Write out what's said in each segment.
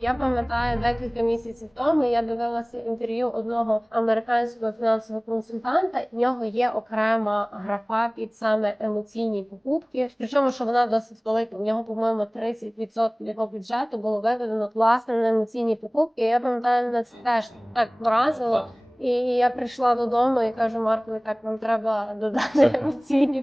Я пам'ятаю декілька місяців тому. Я дивилася інтерв'ю одного американського фінансового консультанта. В нього є окрема графа під саме емоційні покупки. Причому що вона досить велика. В нього, по-моєму, 30% його бюджету було виведено власне на емоційні покупки. Я пам'ятаю, мене це теж так вразило. І я прийшла додому і кажу, Маркові, так нам треба додати емоційні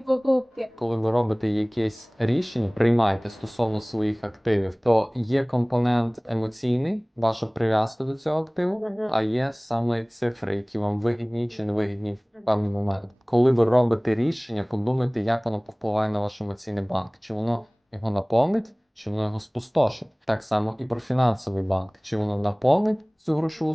покупки. Коли ви робите якесь рішення, приймаєте стосовно своїх активів, то є компонент емоційний, ваша прив'язка до цього активу, Мгм. а є саме цифри, які вам вигідні чи не вигідні в певний момент. Коли ви робите рішення, подумайте, як воно повпливає на ваш емоційний банк. Чи воно його наповнить, чи воно його спустошить. Так само і про фінансовий банк. Чи воно наповнить цю грошову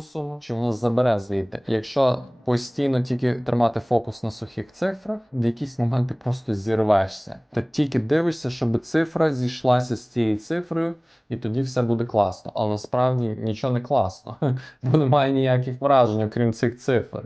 суму, чи воно забере звідти. Якщо постійно тільки тримати фокус на сухих цифрах, в якийсь момент ти просто зірвешся. Ти тільки дивишся, щоб цифра зійшлася з цією цифрою, і тоді все буде класно. Але насправді нічого не класно, бо немає ніяких вражень, окрім цих цифр.